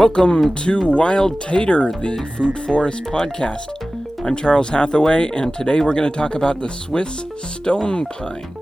Welcome to Wild Tater, the Food Forest podcast. I'm Charles Hathaway, and today we're going to talk about the Swiss stone pine,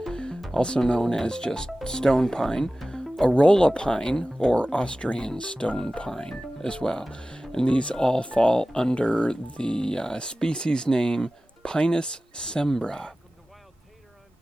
also known as just stone pine, arolla pine, or Austrian stone pine as well. And these all fall under the uh, species name Pinus cembra.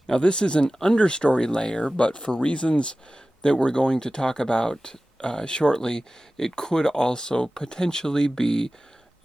Now, this is an understory layer, but for reasons that we're going to talk about uh, shortly, it could also potentially be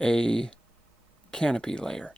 a canopy layer.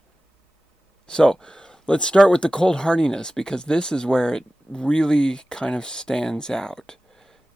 So, let's start with the cold hardiness because this is where it really kind of stands out.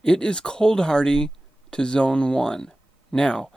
It is cold hardy to zone 1. Now,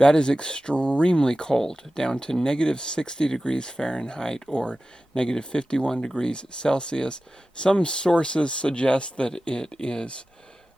that is extremely cold, down to negative 60 degrees Fahrenheit or negative 51 degrees Celsius. Some sources suggest that it is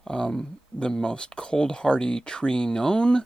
um, the most cold hardy tree known.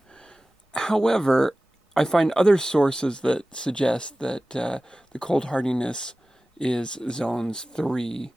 However, I find other sources that suggest that uh, the cold hardiness is zones 3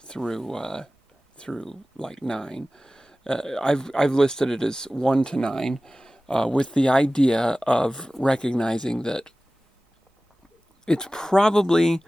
through, uh, through like 9. Uh, I've, I've listed it as 1 to 9 uh, with the idea of recognizing that it's probably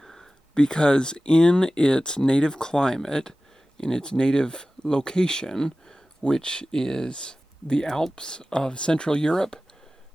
because in its native climate, in its native location, which is the Alps of Central Europe,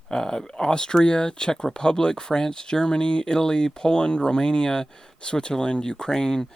uh, Austria, Czech Republic, France, Germany, Italy, Poland, Romania, Switzerland, Ukraine,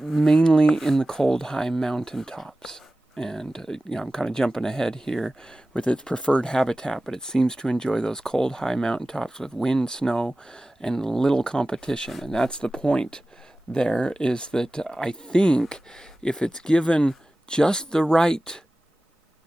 mainly in the cold high mountain tops and uh, you know I'm kind of jumping ahead here with its preferred habitat, but it seems to enjoy those cold, high mountaintops with wind, snow, and little competition. And that's the point. There is that I think if it's given just the right,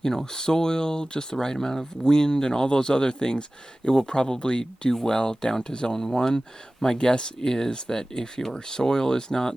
you know, soil, just the right amount of wind, and all those other things, it will probably do well down to zone one. My guess is that if your soil is not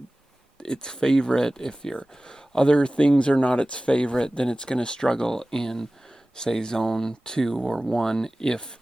its favorite, if your other things are not its favorite, then it's going to struggle in, say, zone two or one if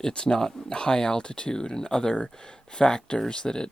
it's not high altitude and other factors that it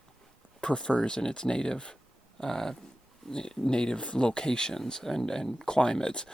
prefers in its native uh, native locations and, and climates.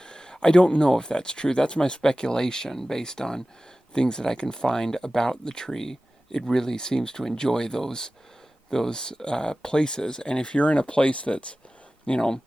I don't know if that's true. That's my speculation based on things that I can find about the tree. It really seems to enjoy those those uh, places. And if you're in a place that's, you know,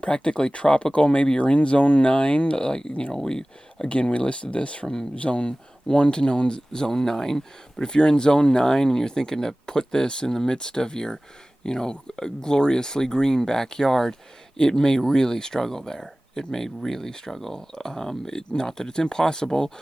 practically tropical, maybe you're in zone 9, like, you know, we, again, we listed this from zone 1 to zone 9. But if you're in zone 9 and you're thinking to put this in the midst of your, you know, gloriously green backyard, it may really struggle there. It may really struggle. Um, it, not that it's impossible.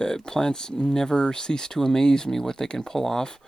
Uh, plants never cease to amaze me what they can pull off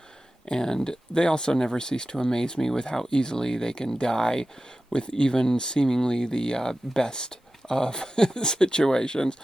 and they also never cease to amaze me with how easily they can die with even seemingly the uh, best of situations.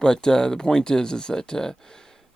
But uh, the point is, is that uh,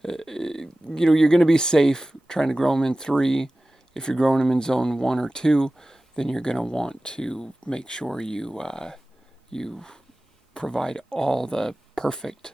uh you know you're going to be safe trying to grow them in three. If you're growing them in zone one or two, then you're going to want to make sure you uh, you provide all the perfect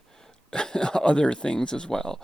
other things as well.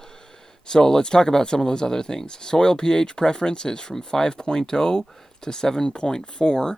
So let's talk about some of those other things. Soil pH preference is from 5.0 to 7.4,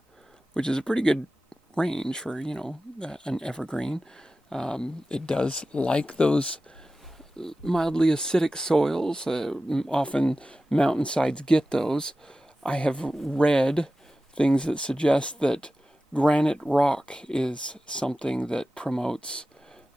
which is a pretty good range for, you know, an evergreen. Um, it does like those mildly acidic soils. Uh, often mountainsides get those. I have read things that suggest that granite rock is something that promotes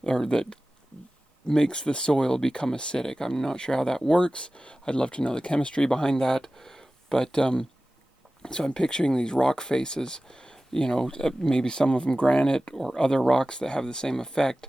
or that makes the soil become acidic. I'm not sure how that works. I'd love to know the chemistry behind that. But um, so I'm picturing these rock faces, you know, uh, maybe some of them granite or other rocks that have the same effect,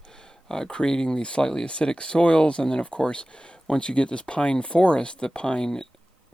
uh, creating these slightly acidic soils. And then, of course, once you get this pine forest, the pine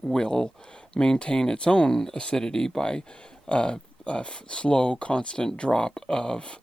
will maintain its own acidity by uh, a f- slow, constant drop of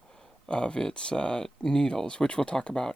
of its uh, needles, which we'll talk about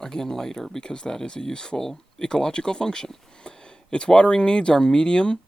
again later because that is a useful ecological function. Its watering needs are medium.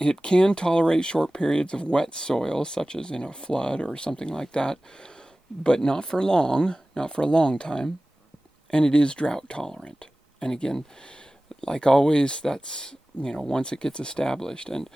It can tolerate short periods of wet soil, such as in a flood or something like that, but not for long, not for a long time. And it is drought tolerant. And again, like always, that's, you know, once it gets established. And,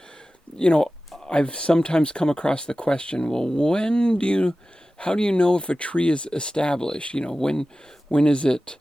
you know, I've sometimes come across the question well, when do you, how do you know if a tree is established? You know, when when is it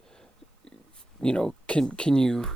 you know, can can you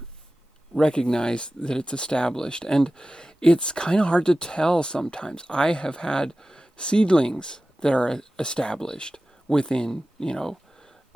recognize that it's established? And it's kind of hard to tell sometimes. I have had seedlings that are established within, you know,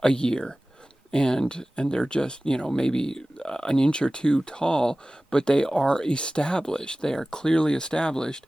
a year. And and they're just, you know, maybe an inch or two tall, but they are established. They are clearly established.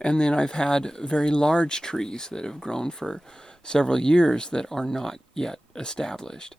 And then I've had very large trees that have grown for several years that are not yet established.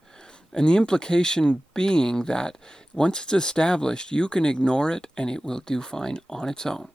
And the implication being that once it's established, you can ignore it and it will do fine on its own.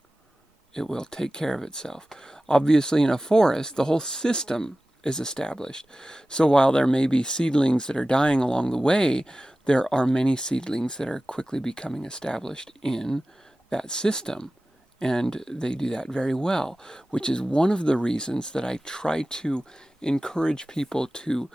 It will take care of itself. Obviously, in a forest, the whole system is established. So while there may be seedlings that are dying along the way, there are many seedlings that are quickly becoming established in that system. And they do that very well, which is one of the reasons that I try to encourage people to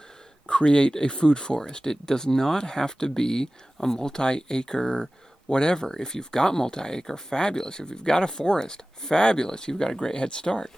create a food forest. It does not have to be a multi acre whatever. If you've got multi acre, fabulous. If you've got a forest, fabulous. You've got a great head start.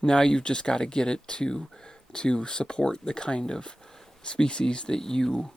Now you've just got to get it to to support the kind of species that you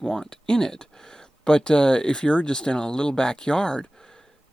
want in it. But uh, if you're just in a little backyard,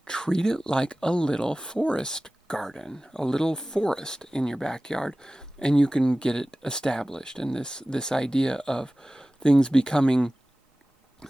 treat it like a little forest garden, a little forest in your backyard and you can get it established. And this this idea of things becoming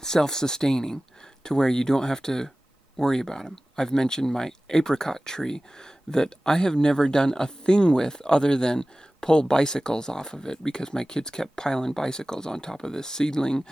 self-sustaining to where you don't have to worry about them. I've mentioned my apricot tree that I have never done a thing with other than pull bicycles off of it because my kids kept piling bicycles on top of this seedling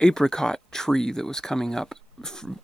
apricot tree that was coming up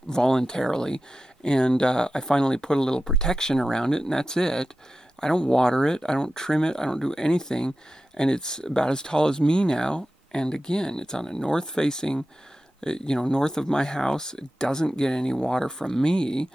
voluntarily and uh, I finally put a little protection around it and that's it I don't water it, I don't trim it, I don't do anything, and it's about as tall as me now. And again, it's on a north facing, uh, you know, north of my house. It doesn't get any water from me,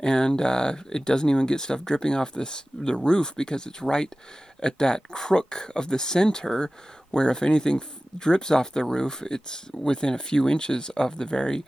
and uh, it doesn't even get stuff dripping off this the roof because it's right at that crook of the center where if anything f- drips off the roof, it's within a few inches of the very,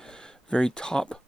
very top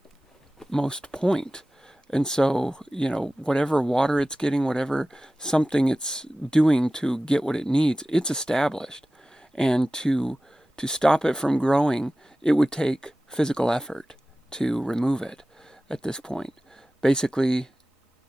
most point. And so, you know, whatever water it's getting, whatever something it's doing to get what it needs, it's established. And to to stop it from growing, it would take physical effort to remove it at this point. Basically,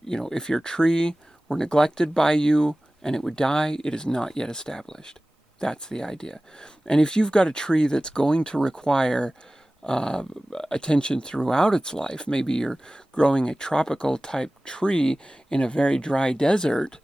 you know, if your tree were neglected by you and it would die, it is not yet established. That's the idea. And if you've got a tree that's going to require uh, attention throughout its life. Maybe you're growing a tropical type tree in a very dry desert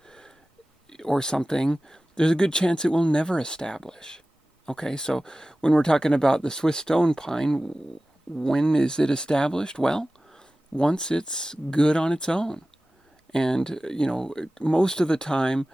or something, there's a good chance it will never establish. Okay, so when we're talking about the Swiss stone pine, when is it established? Well, once it's good on its own. And, you know, most of the time,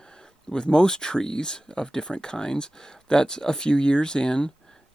with most trees of different kinds, that's a few years in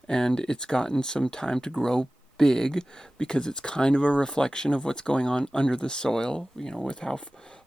and it's gotten some time to grow big because it's kind of a reflection of what's going on under the soil, you know, with how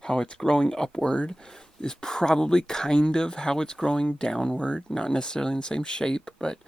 how it's growing upward is probably kind of how it's growing downward, not necessarily in the same shape, but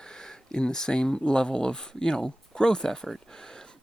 in the same level of, you know, growth effort.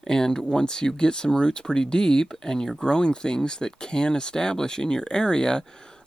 And once you get some roots pretty deep and you're growing things that can establish in your area,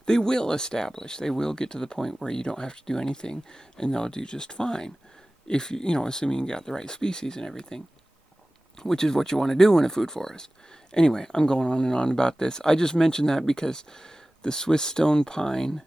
they will establish. They will get to the point where you don't have to do anything and they'll do just fine if you, you know, assuming you got the right species and everything, which is what you want to do in a food forest. Anyway, I'm going on and on about this. I just mentioned that because the Swiss stone pine,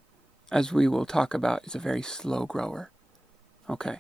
as we will talk about, is a very slow grower. Okay,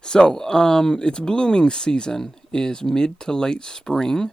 so um, its blooming season is mid to late spring,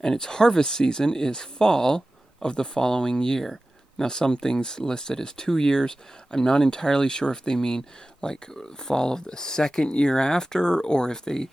and its harvest season is fall of the following year. Now, some things listed as two years. I'm not entirely sure if they mean like fall of the second year after or if they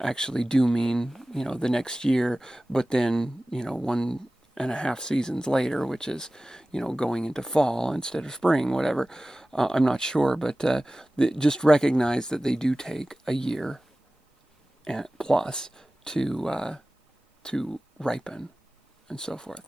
actually do mean, you know, the next year, but then, you know, one and a half seasons later, which is, you know, going into fall instead of spring, whatever. Uh, I'm not sure, but uh, just recognize that they do take a year and plus to uh, to ripen and so forth.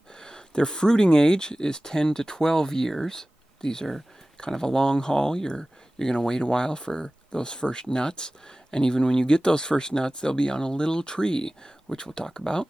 Their fruiting age is 10 to 12 years. These are kind of a long haul. You're you're going to wait a while for those first nuts, and even when you get those first nuts, they'll be on a little tree, which we'll talk about.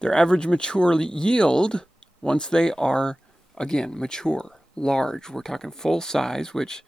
Their average mature yield once they are again mature, large. We're talking full size, which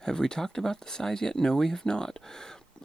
have we talked about the size yet? No, we have not.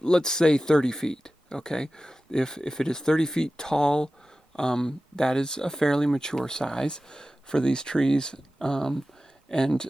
Let's say 30 feet. Okay, if if it is 30 feet tall, um, that is a fairly mature size for these trees, um, and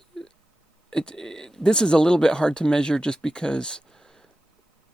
it, it, this is a little bit hard to measure just because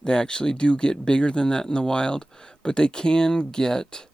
they actually do get bigger than that in the wild, but they can get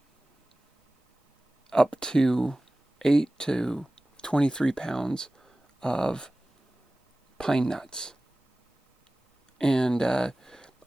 up to 8 to 23 pounds of pine nuts. And uh,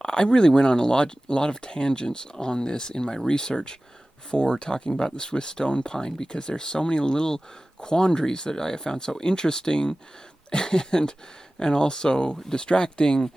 I really went on a lot, a lot of tangents on this in my research for talking about the Swiss stone pine because there's so many little quandaries that I have found so interesting and and also distracting.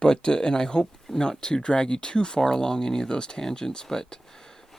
But uh, and I hope not to drag you too far along any of those tangents. But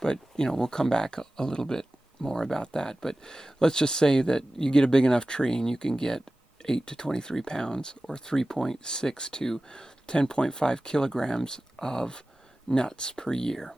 but you know we'll come back a, a little bit more about that. But let's just say that you get a big enough tree and you can get 8 to 23 pounds or 3.6 to 10.5 kilograms of nuts per year.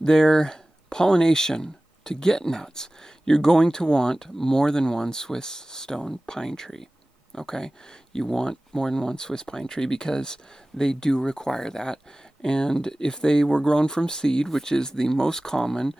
Their pollination to get nuts, you're going to want more than one Swiss stone pine tree. Okay? You want more than one Swiss pine tree because they do require that. And if they were grown from seed, which is the most common,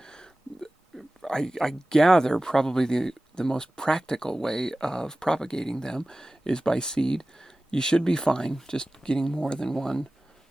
I, I gather probably the, the most practical way of propagating them is by seed. You should be fine just getting more than one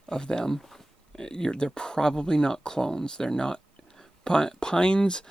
of them. You're, they're probably not clones. They're not pines,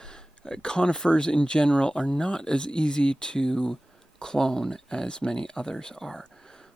uh, conifers in general are not as easy to clone as many others are,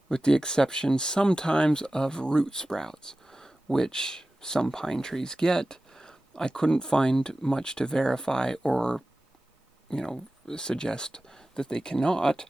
with the exception sometimes of root sprouts, which some pine trees get I couldn't find much to verify or, you know, suggest that they cannot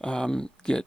um, get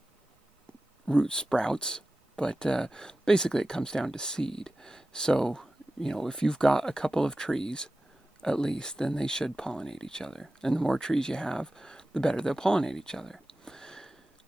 root sprouts. But uh, basically, it comes down to seed. So, you know, if you've got a couple of trees, at least, then they should pollinate each other. And the more trees you have, the better they'll pollinate each other.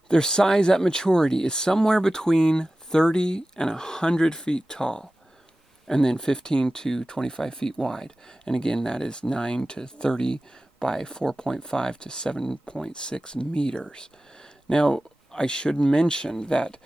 Their size at maturity is somewhere between 30 and 100 feet tall and then 15 to 25 feet wide. And again, that is 9 to 30 by 4.5 to 7.6 meters. Now, I should mention that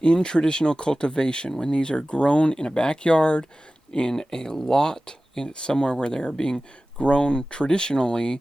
in traditional cultivation, when these are grown in a backyard, in a lot, in somewhere where they're being grown traditionally,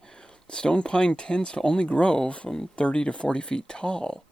stone pine tends to only grow from 30 to 40 feet tall.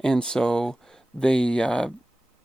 And so they, uh,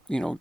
you know,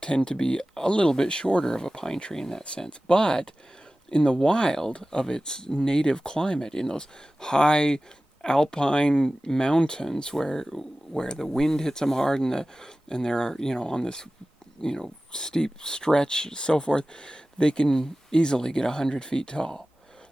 tend to be a little bit shorter of a pine tree in that sense. But in the wild of its native climate, in those high alpine mountains where where the wind hits them hard and the and they're you know on this you know steep stretch so forth, they can easily get a hundred feet tall,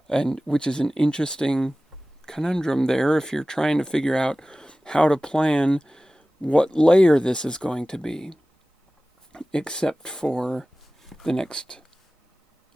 and which is an interesting conundrum there if you're trying to figure out how to plan what layer this is going to be except for the next,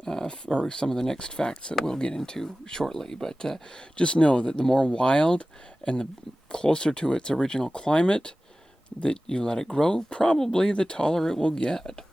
uh, or some of the next facts that we'll get into shortly. But uh, just know that the more wild and the closer to its original climate that you let it grow, probably the taller it will get.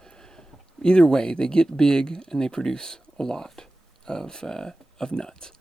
Either way, they get big and they produce a lot of, uh, of nuts.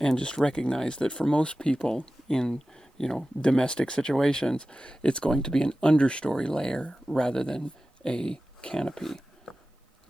And just recognize that for most people in you know, domestic situations, it's going to be an understory layer rather than a canopy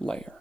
layer.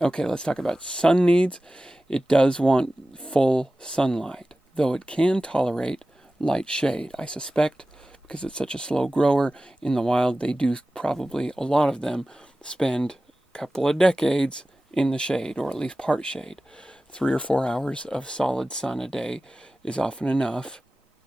Okay, let's talk about sun needs. It does want full sunlight, though it can tolerate light shade. I suspect because it's such a slow grower in the wild, they do probably, a lot of them, spend a couple of decades in the shade, or at least part shade. Three or four hours of solid sun a day is often enough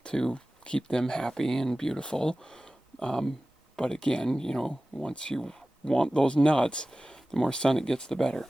to keep them happy and beautiful. Um, but again, you know, once you want those nuts, the more sun it gets, the better.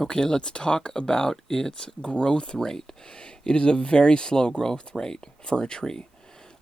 Okay, let's talk about its growth rate. It is a very slow growth rate for a tree.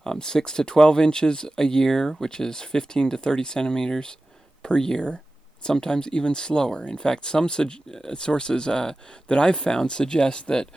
Um, 6 to 12 inches a year, which is 15 to 30 centimeters per year, sometimes even slower. In fact, some su- sources uh, that I've found suggest that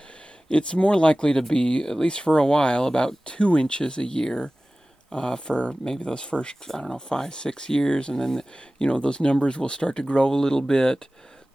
it's more likely to be, at least for a while, about two inches a year uh, for maybe those first, I don't know, five, six years. And then, you know, those numbers will start to grow a little bit.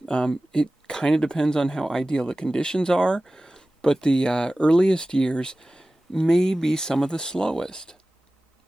Um, it kind of depends on how ideal the conditions are, but the uh, earliest years may be some of the slowest.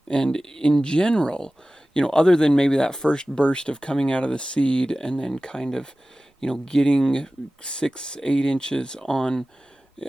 And in general, you know, other than maybe that first burst of coming out of the seed and then kind of, you know, getting six, eight inches on.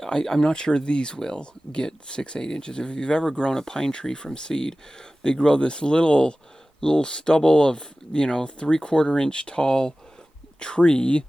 I, I'm not sure these will get six, eight inches. If you've ever grown a pine tree from seed, they grow this little, little stubble of, you know, three quarter inch tall tree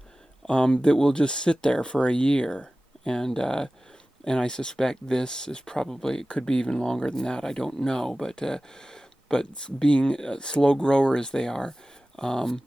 um, that will just sit there for a year. And, uh, and I suspect this is probably, it could be even longer than that. I don't know. But, uh, but being slow grower as they are, um,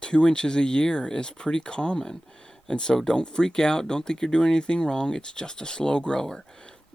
two inches a year is pretty common. And so don't freak out. Don't think you're doing anything wrong. It's just a slow grower.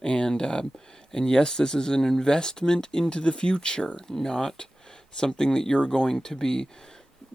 And, um, and yes, this is an investment into the future, not something that you're going to be,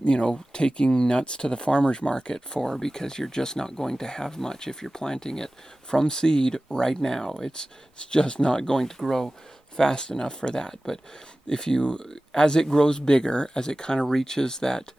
you know, taking nuts to the farmer's market for because you're just not going to have much if you're planting it from seed right now. It's, it's just not going to grow fast enough for that. But if you, as it grows bigger, as it kind of reaches that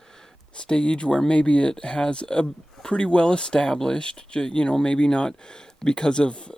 stage where maybe it has a pretty well established, you know, maybe not because of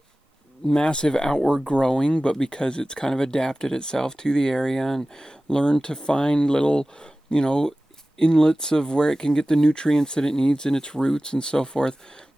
massive outward growing, but because it's kind of adapted itself to the area and learned to find little, you know, inlets of where it can get the nutrients that it needs in its roots and so forth,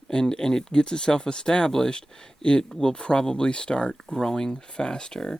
and, and it gets itself established, it will probably start growing faster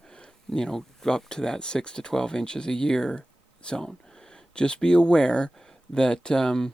you know, up to that 6 to 12 inches a year zone. Just be aware that um,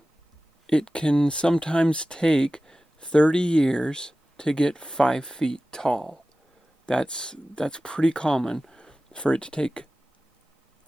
it can sometimes take 30 years to get 5 feet tall. That's, that's pretty common for it to take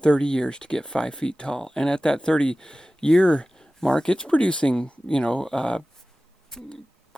30 years to get 5 feet tall. And at that 30 year mark, it's producing, you know, uh,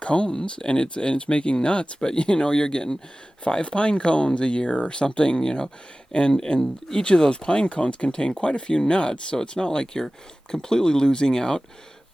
cones and it's and it's making nuts but you know you're getting five pine cones a year or something you know and and each of those pine cones contain quite a few nuts so it's not like you're completely losing out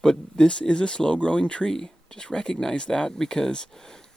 but this is a slow growing tree just recognize that because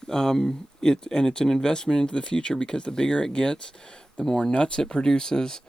um, it and it's an investment into the future because the bigger it gets the more nuts it produces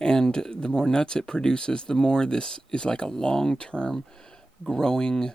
and the more nuts it produces the more this is like a long term growing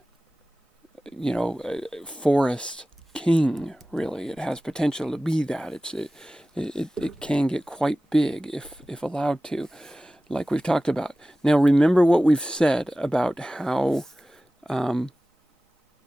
you know, forest king. Really, it has potential to be that. It's it, it, it can get quite big if if allowed to, like we've talked about. Now, remember what we've said about how um,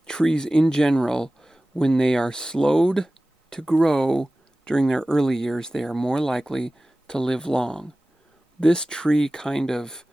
trees in general, when they are slowed to grow during their early years, they are more likely to live long. This tree kind of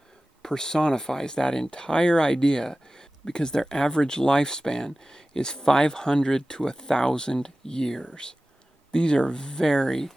personifies that entire idea because their average lifespan is 500 to 1,000 years. These are very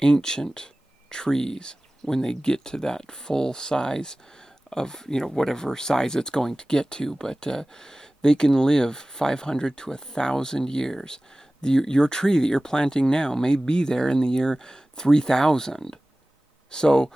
ancient trees when they get to that full size of, you know, whatever size it's going to get to, but uh, they can live 500 to 1,000 years. The, your tree that you're planting now may be there in the year 3000. So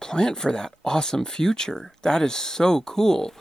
plant for that awesome future. That is so cool.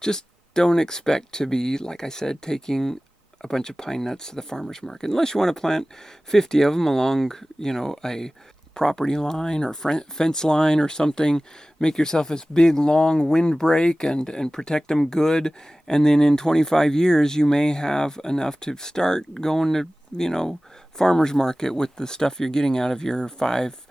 Just don't expect to be, like I said, taking a bunch of pine nuts to the farmer's market. Unless you want to plant 50 of them along, you know, a property line or fence line or something. Make yourself this big, long windbreak and, and protect them good. And then in 25 years, you may have enough to start going to, you know, farmer's market with the stuff you're getting out of your five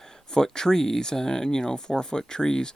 foot trees and, you know, four foot trees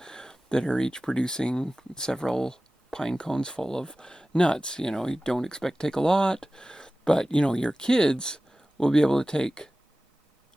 that are each producing several pine cones full of nuts. You know, you don't expect to take a lot, but you know, your kids will be able to take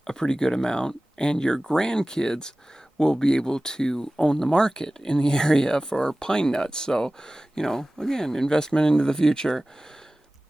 a pretty good amount, and your grandkids will be able to own the market in the area for pine nuts. So, you know, again, investment into the future.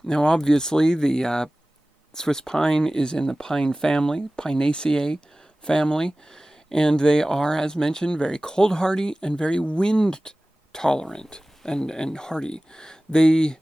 Now, obviously, the uh, Swiss pine is in the pine family, Pinaceae family, and they are, as mentioned, very cold hardy and very wind tolerant and, and hardy. They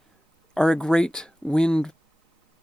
are a great wind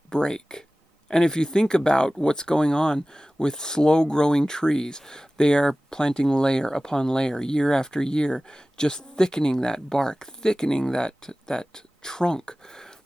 break. And if you think about what's going on with slow growing trees, they are planting layer upon layer, year after year, just thickening that bark, thickening that, that trunk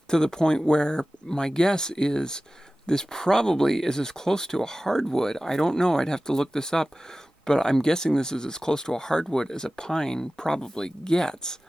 to the point where my guess is this probably is as close to a hardwood. I don't know, I'd have to look this up, but I'm guessing this is as close to a hardwood as a pine probably gets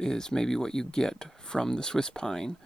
is maybe what you get from the Swiss pine.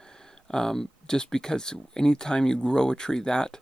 Um, just because anytime you grow a tree that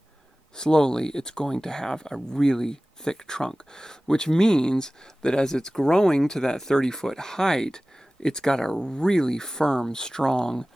slowly, it's going to have a really thick trunk, which means that as it's growing to that 30 foot height, it's got a really firm, strong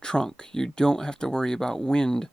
trunk. You don't have to worry about wind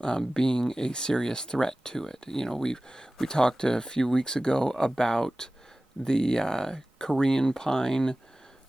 um, being a serious threat to it. You know, we we talked a few weeks ago about the uh, Korean pine,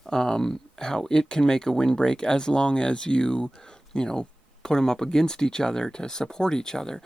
um, how it can make a windbreak as long as you, you know, put them up against each other to support each other.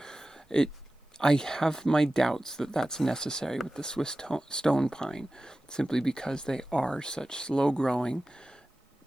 It, I have my doubts that that's necessary with the Swiss to- stone pine, simply because they are such slow-growing,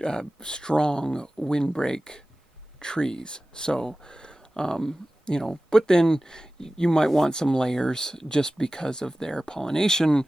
uh, strong windbreak trees. So um, you know, but then you might want some layers just because of their pollination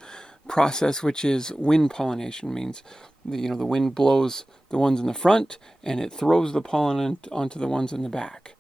process, which is wind pollination means the, you know the wind blows the ones in the front and it throws the pollen onto the ones in the back.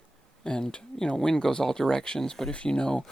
And you know, wind goes all directions, but if you know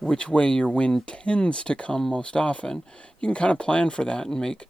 which way your wind tends to come most often, you can kind of plan for that and make.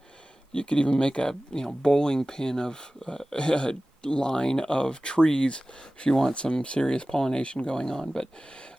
You could even make a you know bowling pin of uh, line of trees if you want some serious pollination going on. But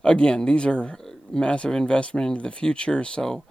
again, these are massive investment into the future, so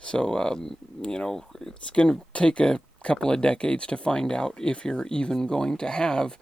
so um, you know it's going to take a couple of decades to find out if you're even going to have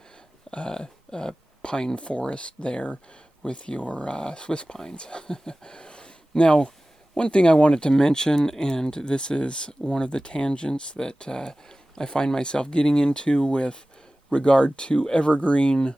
uh, a pine forest there with your uh, Swiss pines. now, one thing I wanted to mention, and this is one of the tangents that uh, I find myself getting into with regard to evergreen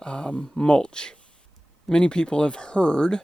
um, mulch. Many people have heard,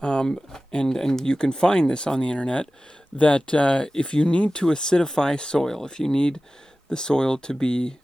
um, and, and you can find this on the internet, that uh, if you need to acidify soil, if you need the soil to be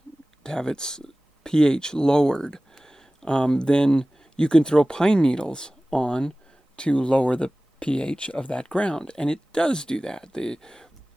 to have its pH lowered, um, then you can throw pine needles on to lower the pH of that ground, and it does do that. The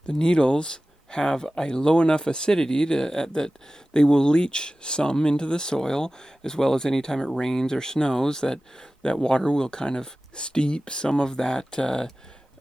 the needles have a low enough acidity to, uh, that they will leach some into the soil, as well as anytime it rains or snows, that that water will kind of steep some of that uh,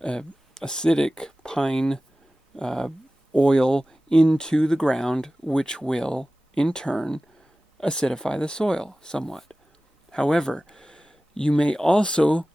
uh, acidic pine uh, oil into the ground, which will in turn acidify the soil somewhat. However, you may also,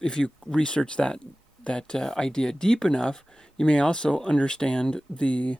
if you research that that uh, idea deep enough, you may also understand the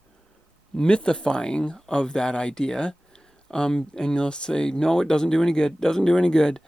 mythifying of that idea. Um, and you'll say, no, it doesn't do any good, doesn't do any good.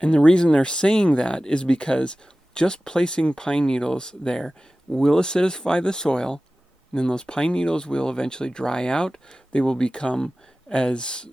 And the reason they're saying that is because just placing pine needles there will acidify the soil. And then those pine needles will eventually dry out. They will become as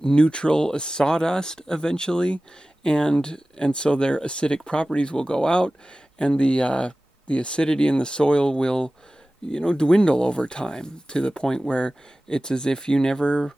neutral as sawdust eventually. And, and so their acidic properties will go out and the uh, the acidity in the soil will you know dwindle over time to the point where it's as if you never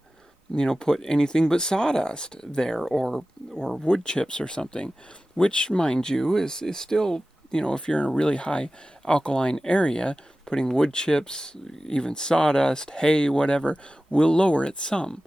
you know put anything but sawdust there or or wood chips or something which mind you is is still you know if you're in a really high alkaline area putting wood chips even sawdust hay whatever will lower it some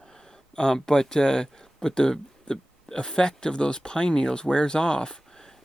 um, but uh, but the the effect of those pine needles wears off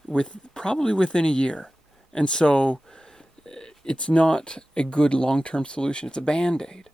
with probably within a year. And so it's not a good long term solution. It's a band aid.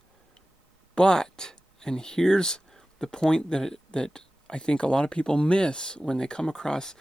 But, and here's the point that, that I think a lot of people miss when they come across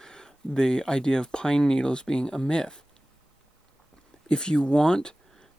the idea of pine needles being a myth. If you want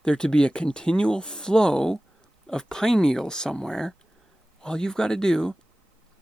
there to be a continual flow of pine needles somewhere, all you've got to do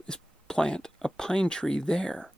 is plant a pine tree there.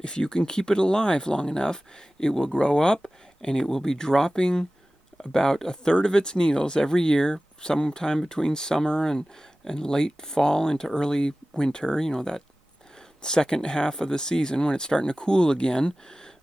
If you can keep it alive long enough, it will grow up and it will be dropping about a third of its needles every year, sometime between summer and, and late fall into early winter, you know, that second half of the season when it's starting to cool again.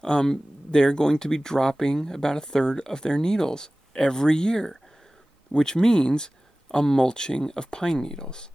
Um, they're going to be dropping about a third of their needles every year, which means a mulching of pine needles.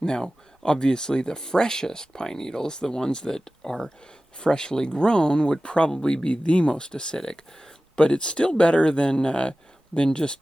Now, obviously, the freshest pine needles, the ones that are freshly grown, would probably be the most acidic. But it's still better than uh, than just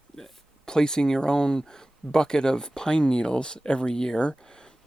placing your own bucket of pine needles every year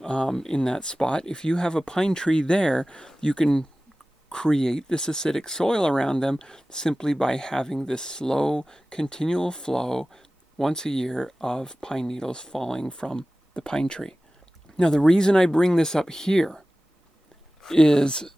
um, in that spot. If you have a pine tree there, you can create this acidic soil around them simply by having this slow, continual flow once a year of pine needles falling from the pine tree. Now, the reason I bring this up here is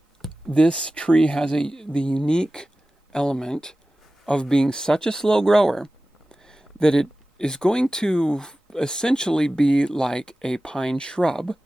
this tree has a the unique element of being such a slow grower that it is going to essentially be like a pine shrub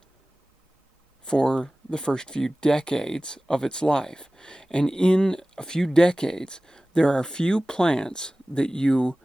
for the first few decades of its life. And in a few decades, there are few plants that you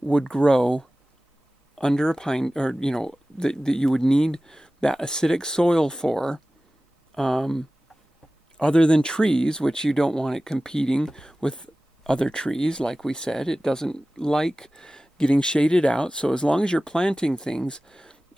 would grow under a pine, or, you know, that, that you would need that acidic soil for, um, other than trees, which you don't want it competing with other trees. Like we said, it doesn't like getting shaded out. So as long as you're planting things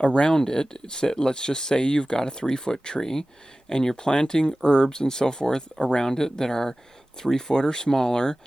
around it, let's just say you've got a three foot tree and you're planting herbs and so forth around it that are three foot or smaller,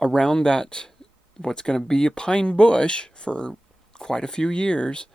around that, what's going to be a pine bush for quite a few years,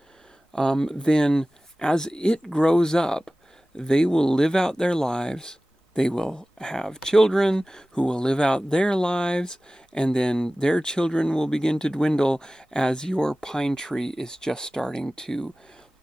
um, then as it grows up, they will live out their lives they will have children who will live out their lives, and then their children will begin to dwindle as your pine tree is just starting to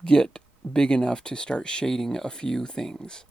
get big enough to start shading a few things.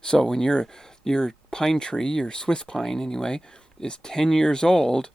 So when your your pine tree, your Swiss pine anyway, is 10 years old,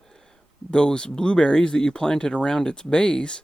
those blueberries that you planted around its base,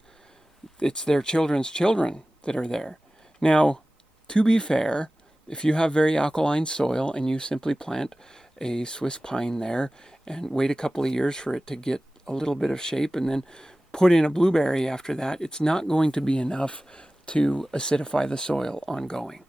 it's their children's children that are there. Now, to be fair, if you have very alkaline soil and you simply plant a Swiss pine there and wait a couple of years for it to get a little bit of shape and then put in a blueberry after that, it's not going to be enough to acidify the soil ongoing.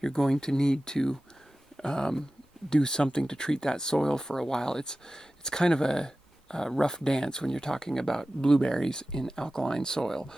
You're going to need to um, do something to treat that soil for a while. It's it's kind of a, a rough dance when you're talking about blueberries in alkaline soil.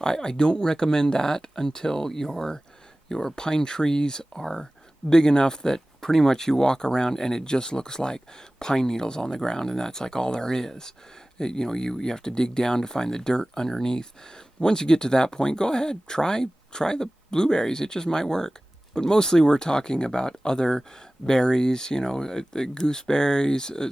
I, I don't recommend that until your your pine trees are big enough that pretty much you walk around and it just looks like pine needles on the ground and that's like all there is it, you know you, you have to dig down to find the dirt underneath once you get to that point go ahead try try the blueberries it just might work but mostly we're talking about other berries you know uh, gooseberries uh,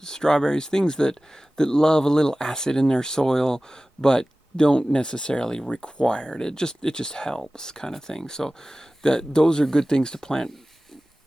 strawberries things that that love a little acid in their soil but don't necessarily require it. It just it just helps kind of thing. So that those are good things to plant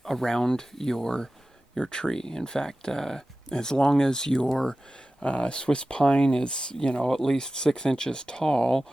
around your your tree. In fact, uh, as long as your uh, Swiss pine is you know at least six inches tall,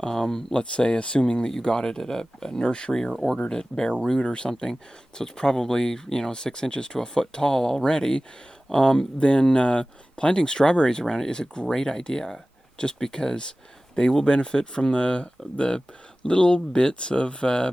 um, let's say assuming that you got it at a, a, nursery or ordered it bare root or something, so it's probably you know six inches to a foot tall already. Um, then uh, planting strawberries around it is a great idea, just because they will benefit from the the little bits of uh,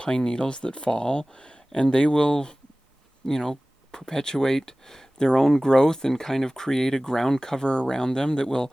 pine needles that fall, and they will, you know, perpetuate their own growth and kind of create a ground cover around them that will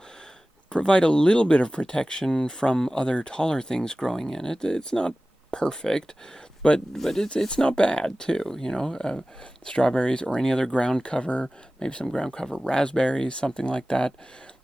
provide a little bit of protection from other taller things growing in it. It's not perfect, but but it's it's not bad too. You know, uh, strawberries or any other ground cover, maybe some ground cover raspberries, something like that.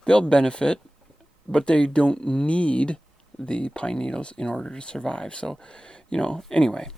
They'll benefit but they don't need the pine needles in order to survive. So, you know, anyway,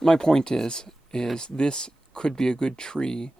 my point is is this could be a good tree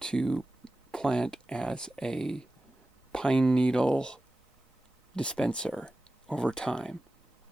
to plant as a pine needle dispenser over time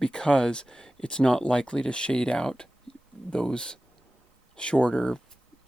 because it's not likely to shade out those shorter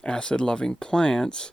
acid loving plants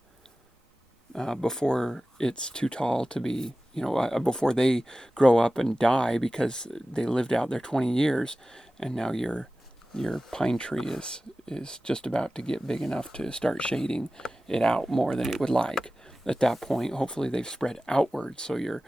uh, before it's too tall to be you know, uh, before they grow up and die because they lived out their 20 years, and now your your pine tree is is just about to get big enough to start shading it out more than it would like. At that point, hopefully they've spread outward, so your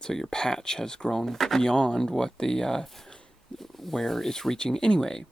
so your patch has grown beyond what the uh, where it's reaching anyway.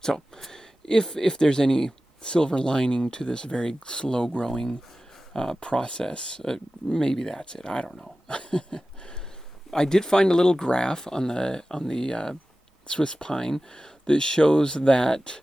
So, if if there's any silver lining to this very slow growing uh, process. Uh, maybe that's it. I don't know. I did find a little graph on the on the uh, Swiss pine that shows that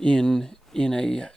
in in a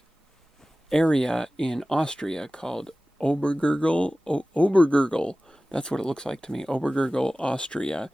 area in Austria called Obergurgl o- Obergurgl. That's what it looks like to me. Obergurgl, Austria.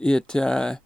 It uh,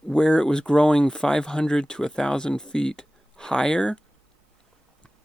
where it was growing 500 to 1,000 feet higher,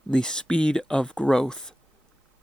the speed of growth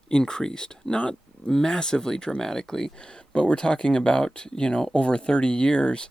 increased. Not massively dramatically, but we're talking about, you know, over 30 years,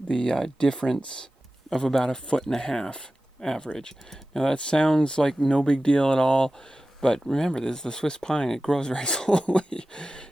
the uh, difference of about a foot and a half average. Now that sounds like no big deal at all, But remember, this is the Swiss pine. It grows very slowly.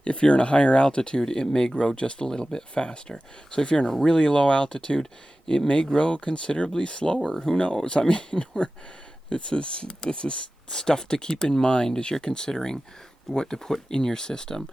if you're in a higher altitude, it may grow just a little bit faster. So if you're in a really low altitude, it may grow considerably slower. Who knows? I mean, this is this is stuff to keep in mind as you're considering what to put in your system.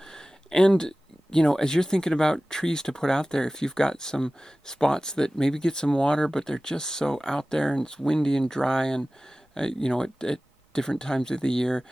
And you know, as you're thinking about trees to put out there, if you've got some spots that maybe get some water, but they're just so out there and it's windy and dry, and uh, you know, at, at, different times of the year,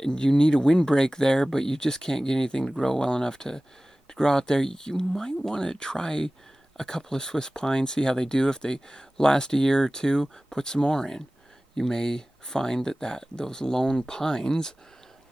and you need a windbreak there, but you just can't get anything to grow well enough to, to grow out there, you might want to try a couple of Swiss pines, see how they do. If they last a year or two, put some more in. You may find that, that those lone pines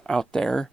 out there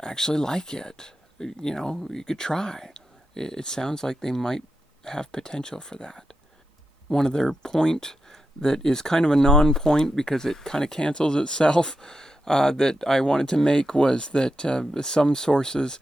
actually like it you know, you could try. It, it sounds like they might have potential for that. One other point that is kind of a non point because it kind of cancels itself uh, that I wanted to make was that uh, some sources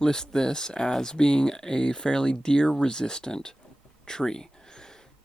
list this as being a fairly deer resistant tree.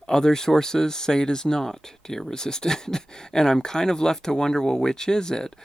Other sources say it is not deer resistant. and I'm kind of left to wonder well, which is it?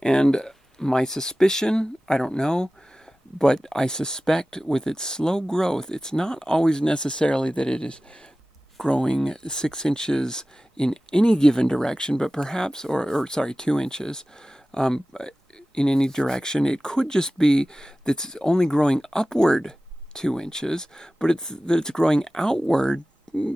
And my suspicion, I don't know, but I suspect with its slow growth, it's not always necessarily that it is growing six inches in any given direction, but perhaps, or, or sorry, two inches um, in any direction. It could just be that it's only growing upward two inches, but it's that it's growing outward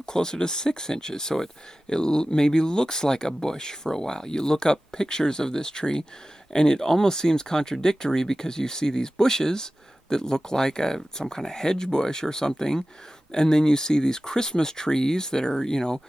closer to six inches. So it, it maybe looks like a bush for a while. You look up pictures of this tree and it almost seems contradictory because you see these bushes that look like a, some kind of hedge bush or something. And then you see these Christmas trees that are, you know,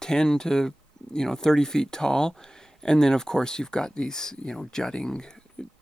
10 to, you know, 30 feet tall. And then, of course, you've got these, you know, jutting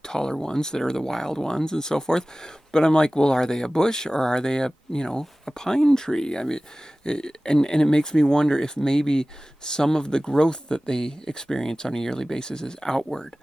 taller ones that are the wild ones and so forth. But I'm like, well, are they a bush or are they a, you know, a pine tree? I mean, it, and, and it makes me wonder if maybe some of the growth that they experience on a yearly basis is outward.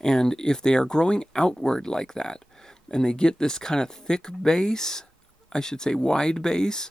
And if they are growing outward like that, and they get this kind of thick base, I should say wide base,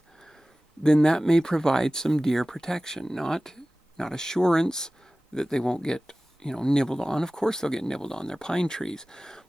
then that may provide some deer protection, not not assurance that they won't get you know nibbled on. Of course they'll get nibbled on. They're pine trees,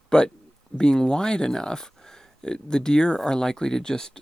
but being wide enough, eh, the deer are likely to just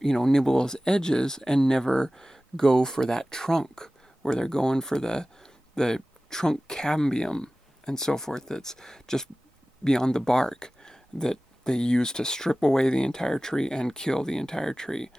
you know nibble those edges and never go for that trunk where they're going for the the trunk cambium and so forth that's just beyond the bark that they use to strip away the entire tree and kill the entire tree,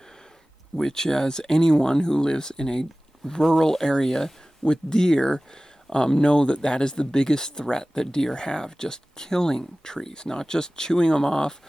which, as anyone who lives in a rural area with deer um, know that that is the biggest threat that deer have just killing trees, not just chewing them off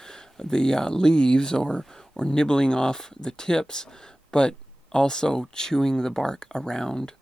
the uh, leaves or, or nibbling off the tips, but also chewing the bark around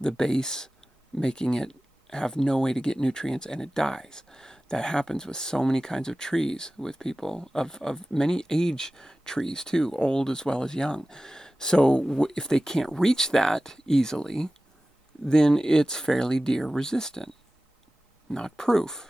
the base, making it have no way to get nutrients and it dies. That happens with so many kinds of trees, with people of, of many age trees too, old as well as young. So if they can't reach that easily, then it's fairly deer resistant. Not proof.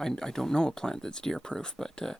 I, I don't know a plant that's deer proof, but, uh,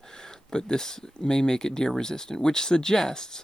but this may make it deer resistant, which suggests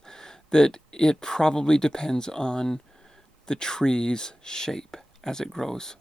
that it probably depends on the tree's shape as it grows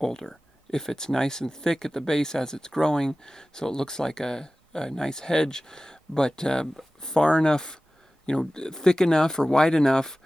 older. If it's nice and thick at the base as it's growing, so it looks like a, a nice hedge, but uh, far enough, you know, thick enough or wide enough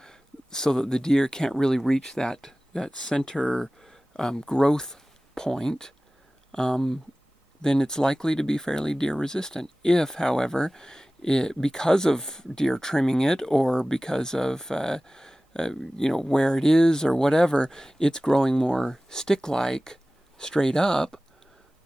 so that the deer can't really reach that that center um, growth point, um, then it's likely to be fairly deer resistant. If, however, it, because of deer trimming it or because of uh, uh, you know where it is or whatever, it's growing more stick-like, straight up,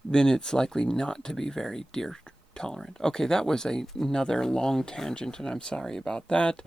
then it's likely not to be very deer tolerant. Okay, that was a, another long tangent, and I'm sorry about that.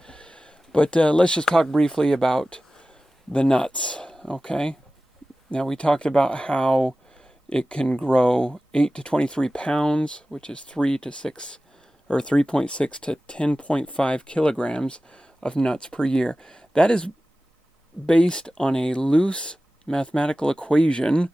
But uh, let's just talk briefly about the nuts. Okay, now we talked about how it can grow 8 to 23 pounds, which is 3 to 6 or 3.6 to 10.5 kilograms of nuts per year. That is based on a loose mathematical equation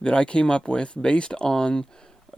that I came up with based on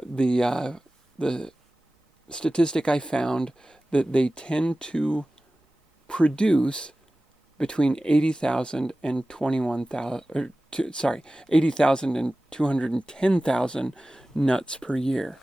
the uh, the statistic I found that they tend to produce between 80,000 and 21,000 to, sorry, 80,000 and 210,000 nuts per year.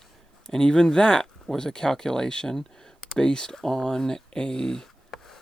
And even that was a calculation based on a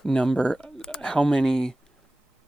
number, how many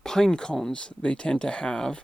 pine cones they tend to have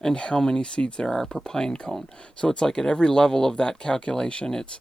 and how many seeds there are per pine cone. So it's like at every level of that calculation, it's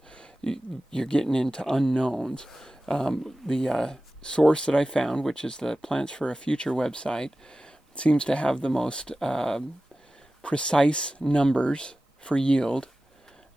you're getting into unknowns. Um, the uh, source that I found, which is the Plants for a Future website, seems to have the most um, precise numbers for yield,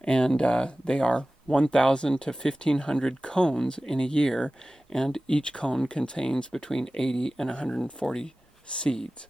and uh, they are 1,000 to 1,500 cones in a year, and each cone contains between 80 and 140 seeds.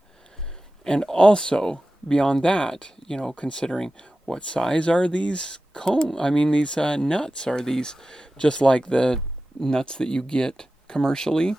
And also, beyond that, you know, considering what size are these cone? I mean, these uh, nuts are these just like the nuts that you get commercially.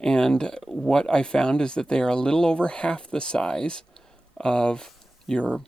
And what I found is that they are a little over half the size of your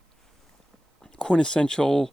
quintessential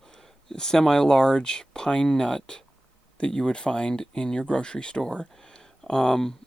semi large pine nut that you would find in your grocery store. Um,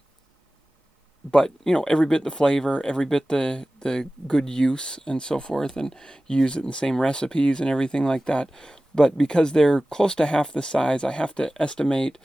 but you know every bit the flavor every bit the the good use and so forth and use it in the same recipes and everything like that but because they're close to half the size i have to estimate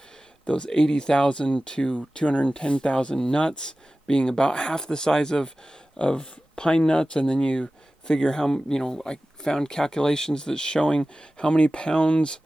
those 80,000 to 210,000 nuts being about half the size of of pine nuts and then you figure how you know I found calculations that's showing how many pounds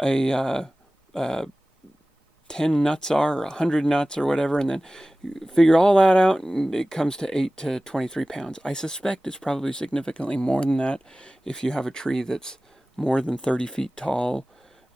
a uh, uh, 10 nuts are or 100 nuts or whatever and then figure all that out and it comes to 8 to 23 pounds i suspect it's probably significantly more than that if you have a tree that's more than 30 feet tall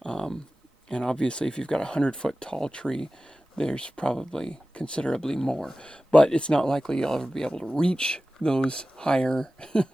um, and obviously, if you've got a 100 foot tall tree, there's probably considerably more. But it's not likely you'll ever be able to reach those higher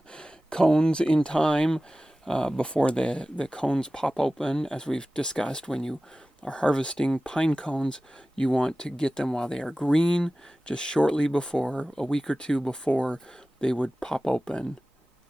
cones in time uh, before the, the cones pop open. As we've discussed, when you are harvesting pine cones, you want to get them while they are green, just shortly before, a week or two before they would pop open,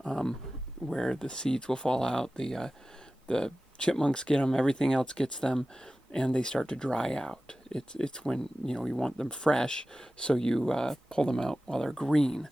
um, where the seeds will fall out. The uh, the chipmunks get them, everything else gets them, and they start to dry out. It's it's when you know you want them fresh, so you uh, pull them out while they're green,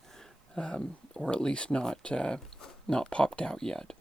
um, or at least not uh, not popped out yet.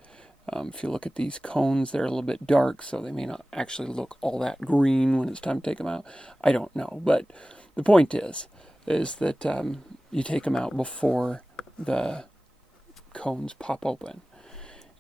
Um, if you look at these cones, they're a little bit dark, so they may not actually look all that green when it's time to take them out. I don't know, but the point is, is that um, you take them out before the cones pop open,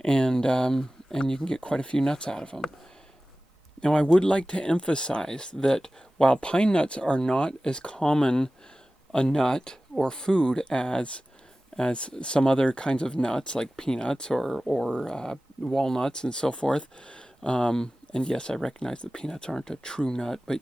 and um, and you can get quite a few nuts out of them. Now, I would like to emphasize that while pine nuts are not as common a nut or food as as some other kinds of nuts like peanuts or or uh, walnuts and so forth. Um, and yes, I recognize that peanuts aren't a true nut, but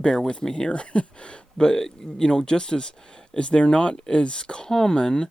bear with me here. but you know, just as as they're not as common,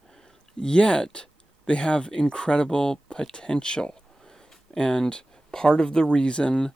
yet they have incredible potential. And part of the reason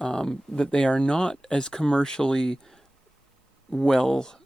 um, that they are not as commercially well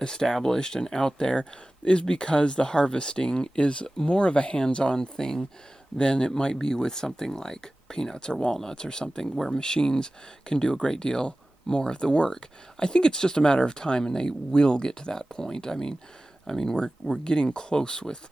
established and out there is because the harvesting is more of a hands on thing than it might be with something like peanuts or walnuts or something where machines can do a great deal more of the work. I think it's just a matter of time and they will get to that point. I mean, I mean we're we're getting close with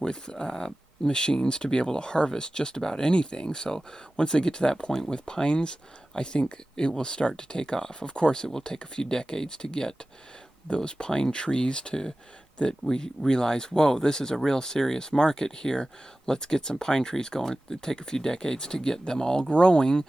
with uh, machines to be able to harvest just about anything. So once they get to that point with pines, I think it will start to take off. Of course, it will take a few decades to get those pine trees to that we realize, whoa, this is a real serious market here. Let's get some pine trees going. It'd take a few decades to get them all growing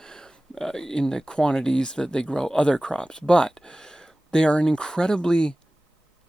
uh, in the quantities that they grow other crops. But they are an incredibly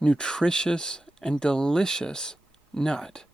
nutritious and delicious nut.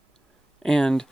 And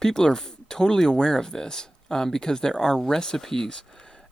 people are f- totally aware of this um, because there are recipes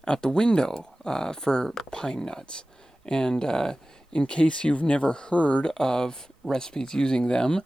out the window uh, for pine nuts. And uh, in case you've never heard of recipes using them,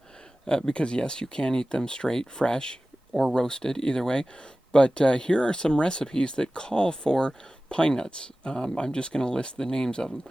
uh, because yes, you can eat them straight, fresh, or roasted, either way. But uh, here are some recipes that call for pine nuts. Um, I'm just going to list the names of them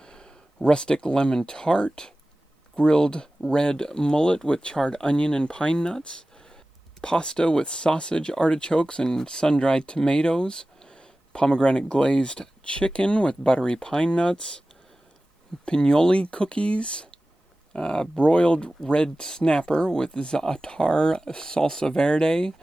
rustic lemon tart, grilled red mullet with charred onion and pine nuts, pasta with sausage, artichokes, and sun dried tomatoes, pomegranate glazed chicken with buttery pine nuts, pinoli cookies, uh, broiled red snapper with za'atar salsa verde,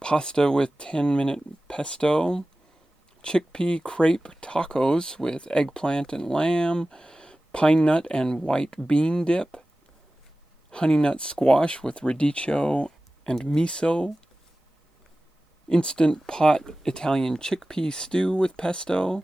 pasta with 10 minute pesto, chickpea crepe tacos with eggplant and lamb, pine nut and white bean dip, honey nut squash with radicchio and miso, instant pot Italian chickpea stew with pesto,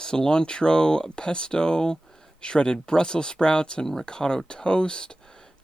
cilantro pesto, shredded Brussels sprouts and ricotta toast,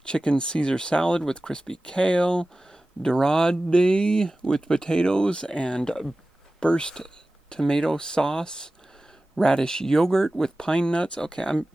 chicken Caesar salad with crispy kale, dorade with potatoes and burst tomato sauce, radish yogurt with pine nuts. Okay, I'm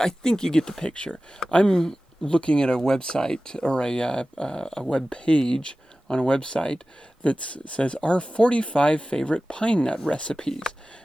I think you get the picture. I'm looking at a website or a uh, a web page on a website that says our 45 favorite pine nut recipes.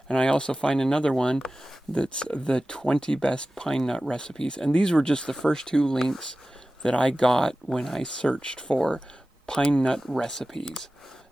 And I also find another one that's the 20 best pine nut recipes. And these were just the first two links that I got when I searched for pine nut recipes.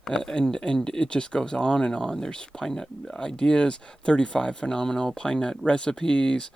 Uh, and and it just goes on and on. There's pine nut ideas, 35 phenomenal pine nut recipes,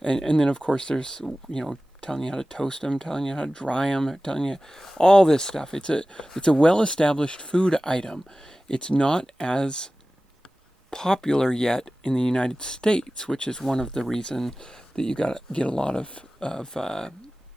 and and then of course there's you know telling you how to toast them, telling you how to dry them, telling you all this stuff. It's a it's a well-established food item. It's not as popular yet in the United States, which is one of the reasons that you got get a lot of of uh,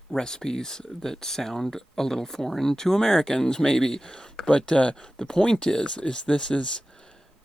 recipes that sound a little foreign to Americans, maybe. But uh, the point is, is this is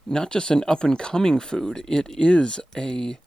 not just an up and coming food. It is a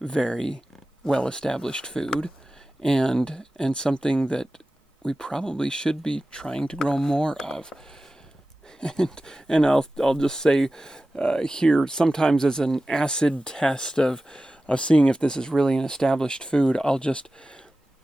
very well established food and and something that we probably should be trying to grow more of. And, and I'll I'll just say uh, here sometimes as an acid test of of seeing if this is really an established food, I'll just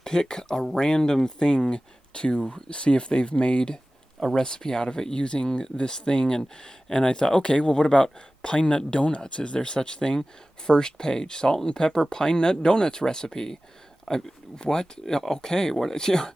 pick a random thing to see if they've made a recipe out of it using this thing. And and I thought okay well what about pine nut donuts? Is there such thing? First page salt and pepper pine nut donuts recipe I, what? Okay, what? Yeah,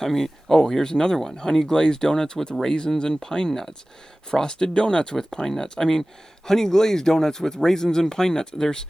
I mean, oh, here's another one: honey glazed donuts with raisins and pine nuts, frosted donuts with pine nuts. I mean, honey glazed donuts with raisins and pine nuts. There's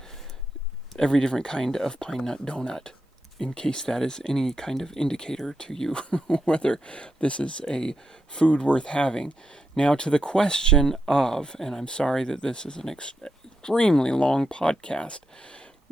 every different kind of pine nut donut. In case that is any kind of indicator to you whether this is a food worth having. Now to the question of, and I'm sorry that this is an extremely long podcast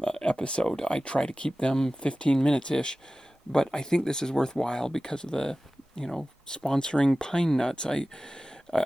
uh, episode. I try to keep them 15 minutes ish, but I think this is worthwhile because of the, you know, sponsoring pine nuts. I,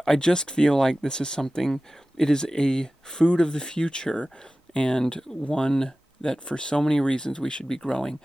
I just feel like this is something. It is a food of the future, and one that, for so many reasons, we should be growing.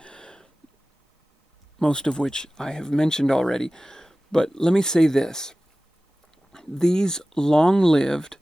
Most of which I have mentioned already. But let me say this these long lived,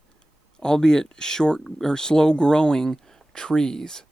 albeit short or slow growing trees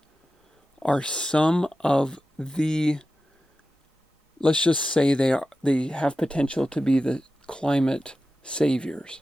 are some of the let's just say they are they have potential to be the climate saviors.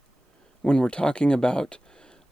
When we're talking about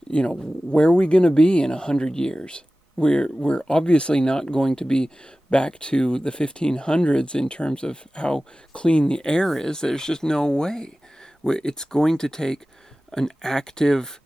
you know where are we going to be in a hundred years? We're we're obviously not going to be back to the 1500s in terms of how clean the air is. There's just no way. It's going to take an active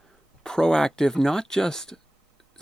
proactive not just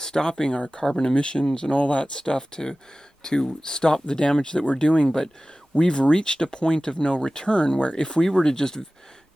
stopping our carbon emissions and all that stuff to to stop the damage that we're doing, but we've reached a point of no return where if we were to just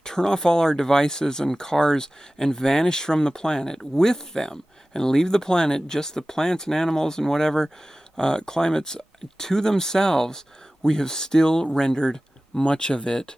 turn off all our devices and cars and vanish from the planet with them and leave the planet, just the plants and animals and whatever uh, climates to themselves, we have still rendered much of it,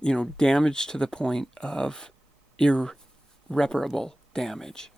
you know, damage to the point of irreparable damage.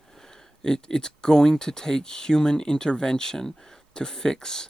It, it's going to take human intervention to fix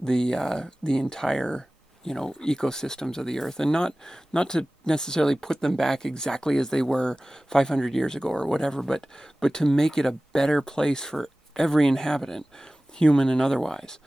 the uh, the entire you know ecosystems of the earth, and not not to necessarily put them back exactly as they were 500 years ago or whatever, but but to make it a better place for every inhabitant, human and otherwise.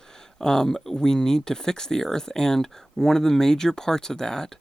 Um, we need to fix the earth, and one of the major parts of that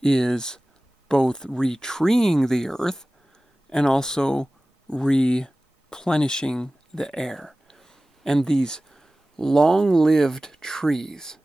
is both retreeing the earth and also re replenishing the air. And these long lived trees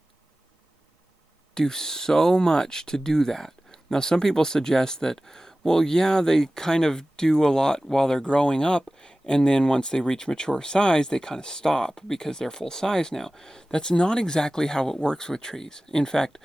do so much to do that. Now, some people suggest that, well, yeah, they kind of do a lot while they're growing up, and then once they reach mature size, they kind of stop because they're full size now. That's not exactly how it works with trees. In fact,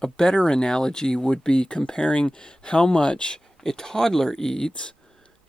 a better analogy would be comparing how much a toddler eats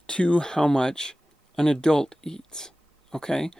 to how much an adult eats. Okay?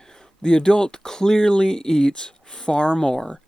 The adult clearly eats far more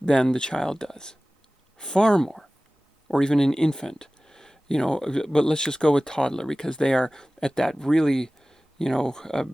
than the child does. Far more. Or even an infant. You know, but let's just go with toddler because they are at that really, you know, uh,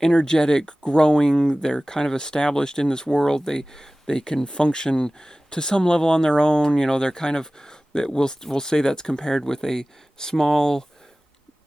energetic, growing. They're kind of established in this world. They they can function to some level on their own. You know, they're kind of we'll we'll say that's compared with a small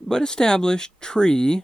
but established tree.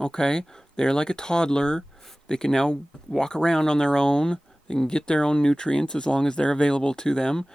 Okay, they're like a toddler. They can now walk around on their own. They can get their own nutrients as long as they're available to them.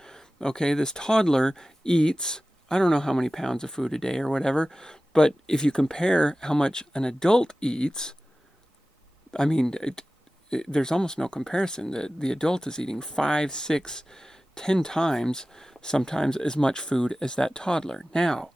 Okay, this toddler eats I don't know how many pounds of food a day or whatever, but if you compare how much an adult eats, I mean, it, it, there's almost no comparison. The, the adult is eating five, six, ten times sometimes as much food as that toddler. Now,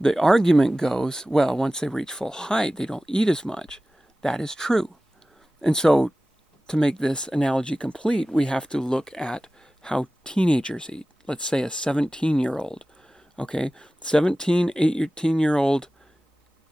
the argument goes well, once they reach full height, they don't eat as much. That is true. And so, to make this analogy complete, we have to look at how teenagers eat. Let's say a 17 year old. Okay, 17, 18 year old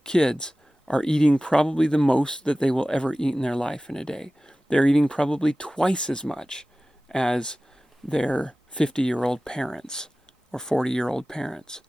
kids are eating probably the most that they will ever eat in their life in a day. They're eating probably twice as much as their 50 year old parents or 40 year old parents.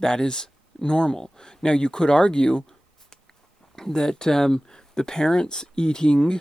That is normal. Now, you could argue that um, the parents' eating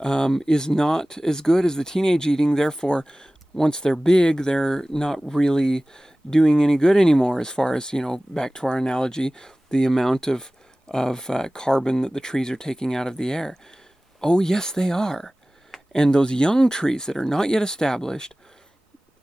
um, is not as good as the teenage eating, therefore, once they're big, they're not really doing any good anymore as far as, you know, back to our analogy, the amount of of uh, carbon that the trees are taking out of the air. Oh, yes, they are. And those young trees that are not yet established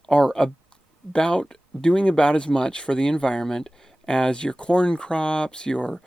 are about doing about as much for the environment as your corn crops, your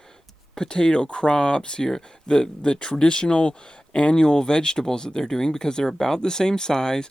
potato crops, your the the traditional annual vegetables that they're doing because they're about the same size,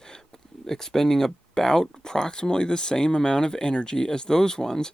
expending about approximately the same amount of energy as those ones.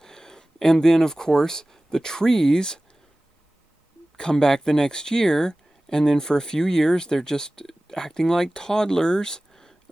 And then of course, the trees come back the next year, and then for a few years they're just acting like toddlers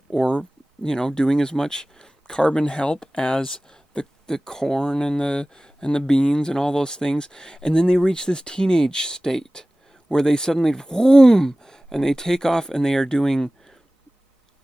or, you know, doing as much carbon help as the, the corn and the and the beans and all those things. And then they reach this teenage state where they suddenly boom and they take off and they are doing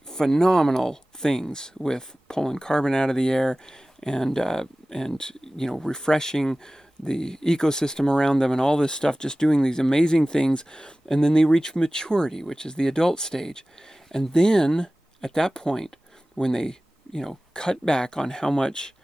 phenomenal things with pulling carbon out of the air and uh, and you know refreshing the ecosystem around them and all this stuff, just doing these amazing things. And then they reach maturity, which is the adult stage. And then at that point, when they, you know, cut back on how much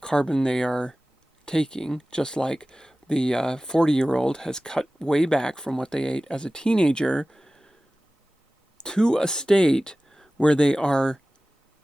carbon they are taking, just like the 40 uh, year old has cut way back from what they ate as a teenager to a state where they are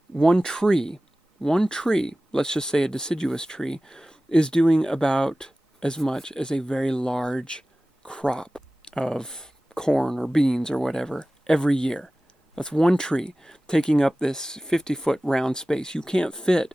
one tree, one tree, let's just say a deciduous tree, is doing about as much as a very large crop of corn or beans or whatever every year. That's one tree taking up this 50 foot round space. You can't fit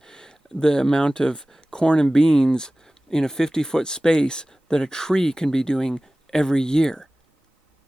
the amount of corn and beans in a 50 foot space that a tree can be doing every year.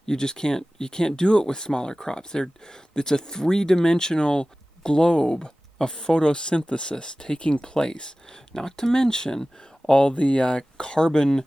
You just can't you can't do it with smaller crops. They're, it's a three-dimensional globe of photosynthesis taking place. Not to mention all the uh, carbon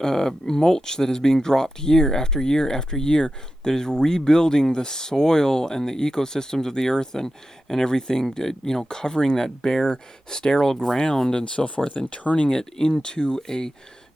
uh, mulch that is being dropped year after year after year that is rebuilding the soil and the ecosystems of the earth and, and everything, uh, you know, covering that bare, sterile ground and so forth and turning it into a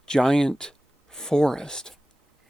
giant forest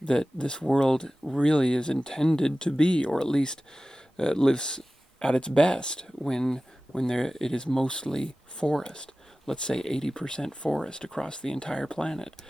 that this world really is intended to be, or at least uh, lives at its best when, when there, it is mostly forest let's say 80% forest across the entire planet.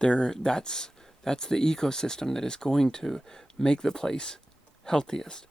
There, that's that's the ecosystem that is going to make the place healthiest.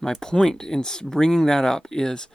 My point in bringing that up is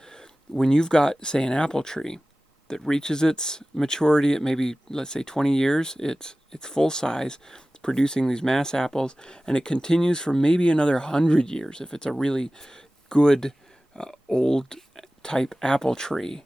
when you've got, say, an apple tree that reaches its maturity at maybe, let's say, 20 years, it's it's full size, it's producing these mass apples, and it continues for maybe another hundred years if it's a really good uh, old type apple tree,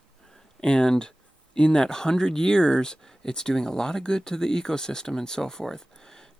and in that hundred years, It's doing a lot of good to the ecosystem and so forth.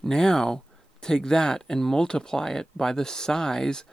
Now, take that and multiply it by the size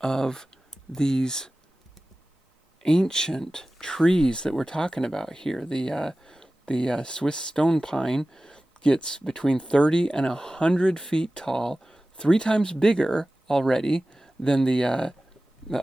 of these ancient trees that we're talking about here. The uh, the uh, Swiss stone pine gets between 30 and 100 feet tall, three times bigger already than the uh,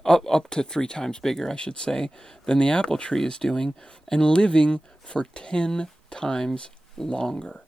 up up to three times bigger, I should say, than the apple tree is doing, and living for 10 times longer.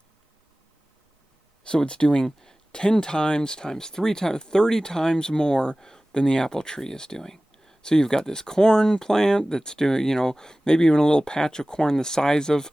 So it's doing 10 times times 3 times 30 times more than the apple tree is doing. So you've got this corn plant that's doing, you know, maybe even a little patch of corn the size of,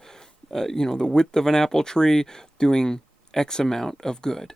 uh, you know, the width of an apple tree doing X amount of good.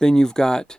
Then you've got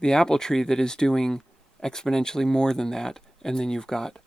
the apple tree that is doing exponentially more than that. And then you've got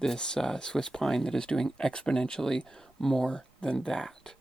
this uh, Swiss pine that is doing exponentially more than that.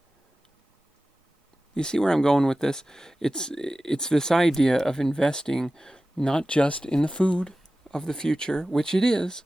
You see where I'm going with this? It's it's this idea of investing not just in the food of the future, which it is,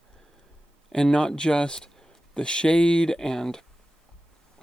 and not just the shade and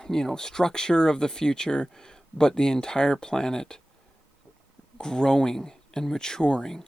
you know structure of the future, but the entire planet growing and maturing.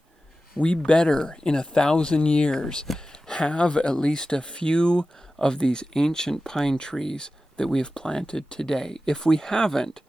We better in a thousand years have at least a few of these ancient pine trees that we have planted today. If we haven't,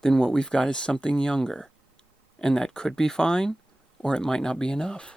then what we've got is something younger. And that could be fine, or it might not be enough.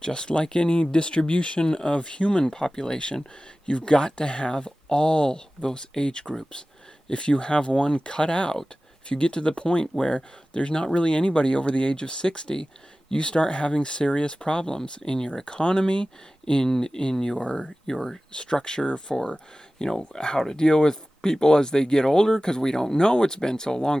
Just like any distribution of human population, you've got to have all those age groups. If you have one cut out, if you get to the point where there's not really anybody over the age of 60, you start having serious problems in your economy, in in your your structure for, you know, how to deal with people as they get older because we don't know it's been so long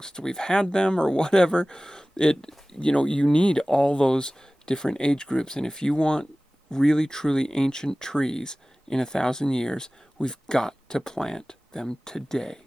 since we've had them or whatever. It you know you need all those different age groups and if you want really truly ancient trees in a thousand years we've got to plant them today.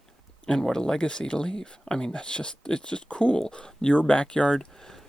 And what a legacy to leave. I mean that's just it's just cool. Your backyard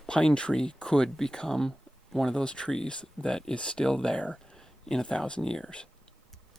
pine tree could become one of those trees that is still there in a thousand years.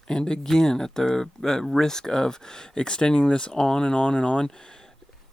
And again, at the risk of extending this on and on and on,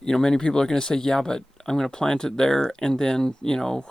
you know, many people are going to say, yeah, but I'm going to plant it there. And then, you know,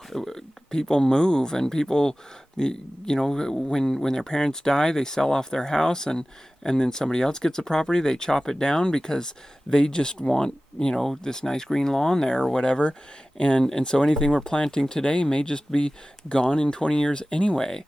people move and people, you know, when, when their parents die, they sell off their house and, and then somebody else gets the property. They chop it down because they just want, you know, this nice green lawn there or whatever. And, and so anything we're planting today may just be gone in 20 years anyway.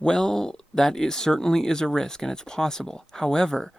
Well, that is, certainly is a risk and it's possible. However,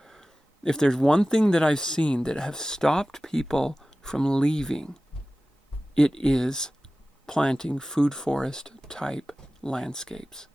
if there's one thing that I've seen that have stopped people from leaving, it is planting food forest type landscapes.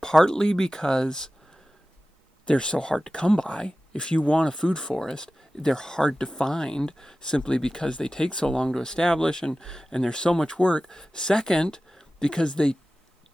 Partly because they're so hard to come by. If you want a food forest, they're hard to find simply because they take so long to establish and, and there's so much work. Second, because they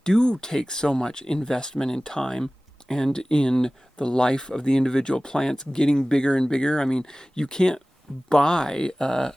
do take so much investment in time and in the life of the individual plants getting bigger and bigger. I mean, you can't buy a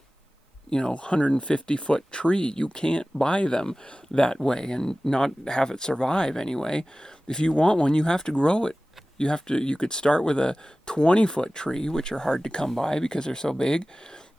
you know 150 foot tree. You can't buy them that way and not have it survive anyway. If you want one, you have to grow it. You have to. You could start with a 20 foot tree, which are hard to come by because they're so big.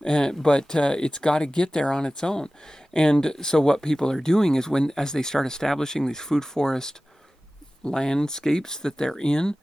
Uh, but uh, it's got to get there on its own. And so what people are doing is when as they start establishing these food forest landscapes that they're in,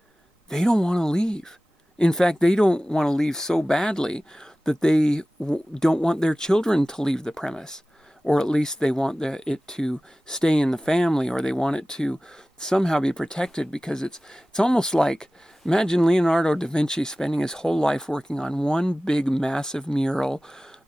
they don't want to leave. In fact, they don't want to leave so badly that they w- don't want their children to leave the premise, or at least they want the, it to stay in the family, or they want it to somehow be protected because it's it's almost like Imagine Leonardo da Vinci spending his whole life working on one big, massive mural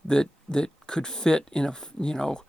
that that could fit in a you know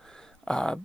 uh,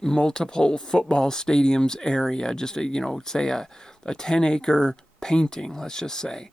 multiple football stadiums area. Just a you know say a a ten acre painting. Let's just say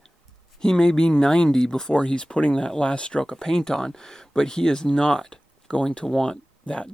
he may be 90 before he's putting that last stroke of paint on, but he is not going to want that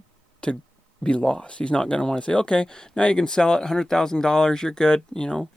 to be lost. He's not going to want to say, okay, now you can sell it, hundred thousand dollars, you're good. You know,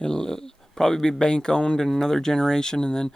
it'll probably be bank owned in another generation and then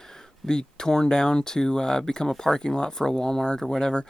be torn down to uh, become a parking lot for a Walmart or whatever.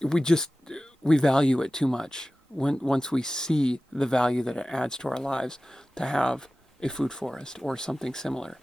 We just we value it too much when once we see the value that it adds to our lives to have a food forest or something similar.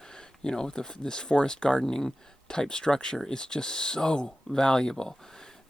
You know, the, this forest gardening type structure is just so valuable,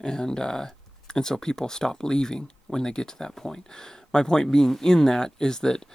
and uh, and so people stop leaving when they get to that point. My point being in that is that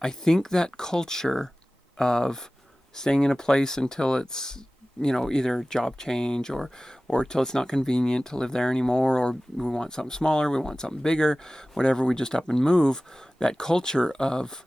I think that culture of staying in a place until it's you know either job change or or till it's not convenient to live there anymore or we want something smaller we want something bigger whatever we just up and move that culture of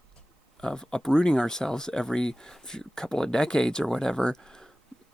of uprooting ourselves every few, couple of decades or whatever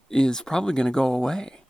is probably going to go away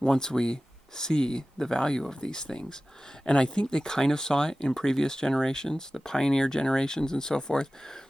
once we see the value of these things. And I think they kind of saw it in previous generations, the pioneer generations and so forth,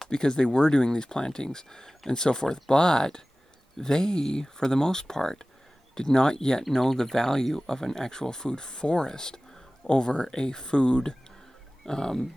because they were doing these plantings and so forth. But they, for the most part, did not yet know the value of an actual food forest over a food um,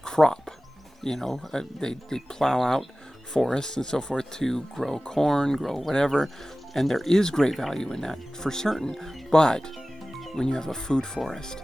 crop. You know, uh, they, they plow out forests and so forth to grow corn, grow whatever, and there is great value in that for certain. But when you have a food forest,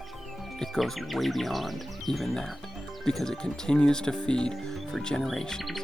it goes way beyond even that because it continues to feed for generations.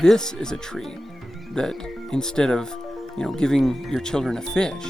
This is a tree that instead of, you know, giving your children a fish,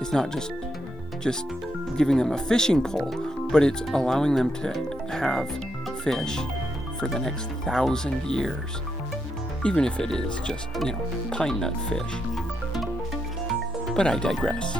it's not just just giving them a fishing pole, but it's allowing them to have fish for the next thousand years, even if it is just, you know, pine nut fish. But I digress.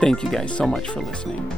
Thank you guys so much for listening.